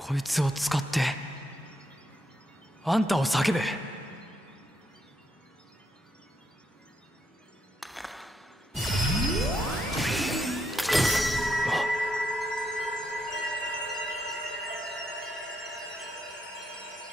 こいつを使ってあんたを叫べ。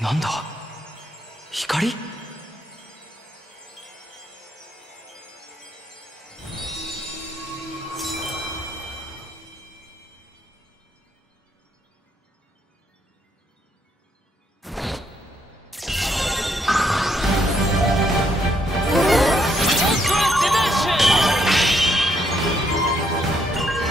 なんだ？光？